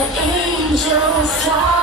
Angels angel fly.